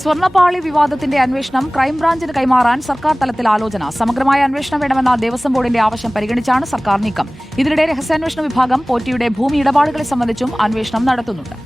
സ്വർണപ്പാളി വിവാദത്തിന്റെ അന്വേഷണം ക്രൈംബ്രാഞ്ചിന് കൈമാറാൻ സർക്കാർ തലത്തിൽ ആലോചന. സമഗ്രമായ അന്വേഷണം വേണമെന്ന ദേവസ്വം ബോർഡിന്റെ ആവശ്യം പരിഗണിച്ചാണ് സർക്കാർ നീക്കം. ഇതിനിടെ രഹസ്യാന്വേഷണ വിഭാഗം പോറ്റിയുടെ ഭൂമി ഇടപാടുകളെ സംബന്ധിച്ചും അന്വേഷണം നടത്തുന്നുണ്ട്.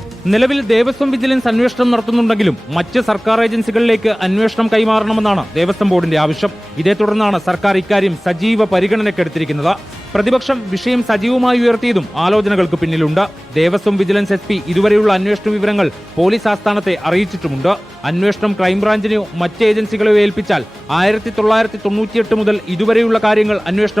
നിലവിൽ ദേവസ്വം വിജിലൻസ് അന്വേഷണം നടത്തുന്നുണ്ടെങ്കിലും മറ്റ് സർക്കാർ ഏജൻസികളിലേക്ക് അന്വേഷണം കൈമാറണമെന്നാണ് ദേവസ്വം ബോർഡിന്റെ ആവശ്യം. ഇതേ തുടർന്നാണ് സർക്കാർ ഇക്കാര്യം സജീവ പരിഗണനയ്ക്കെടുത്തിരിക്കുന്നത് പ്രതിപക്ഷം വിഷയം സജീവമായി ഉയർത്തിയതും ആലോചനകൾക്ക് പിന്നിലുണ്ട്. ദേവസ്വം വിജിലൻസ് എസ് പി ഇതുവരെയുള്ള അന്വേഷണ വിവരങ്ങൾ പോലീസ് ആസ്ഥാനത്തെ അറിയിച്ചിട്ടുമുണ്ട്. അന്വേഷണം ക്രൈംബ്രാഞ്ചിനെയോ മറ്റ് ഏജൻസികളെയോ ഏൽപ്പിച്ചാൽ ആയിരത്തി തൊള്ളായിരത്തി തൊണ്ണൂറ്റിയെട്ട് മുതൽ ഇതുവരെയുള്ള കാര്യങ്ങൾ അന്വേഷണ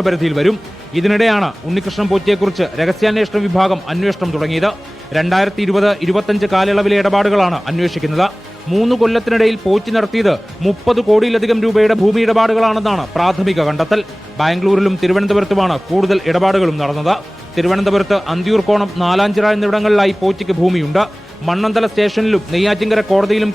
പരിധിയിൽ വരും. ഇതിനിടെയാണ് ഉണ്ണികൃഷ്ണൻ പോറ്റിയെക്കുറിച്ച് രഹസ്യാന്വേഷണ വിഭാഗം അന്വേഷണം തുടങ്ങിയത്. രണ്ടായിരത്തി ഇരുപത് ഇരുപത്തഞ്ച് കാലയളവിലെ ഇടപാടുകളാണ് അന്വേഷിക്കുന്നത്. മൂന്ന് കൊല്ലത്തിനിടയിൽ പോച്ചു നടത്തിയത് മുപ്പത് കോടിയിലധികം രൂപയുടെ ഭൂമി ഇടപാടുകളാണെന്നാണ് പ്രാഥമിക കണ്ടെത്തൽ. ബാംഗ്ലൂരിലും തിരുവനന്തപുരത്തുമാണ് കൂടുതൽ ഇടപാടുകളും നടന്നത്. തിരുവനന്തപുരത്ത് അന്തിയൂർക്കോണം നാലാഞ്ചിറ എന്നിവിടങ്ങളിലായി പോച്ചിക്ക് ഭൂമിയുണ്ട്. മണ്ണന്തല സ്റ്റേഷനിലും നെയ്യാറ്റിങ്കര കോടതിയിലും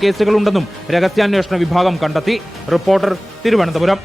കേസുകളുണ്ടെന്നും രഹസ്യാന്വേഷണ വിഭാഗം കണ്ടെത്തി. റിപ്പോർട്ടർ തിരുവനന്തപുരം.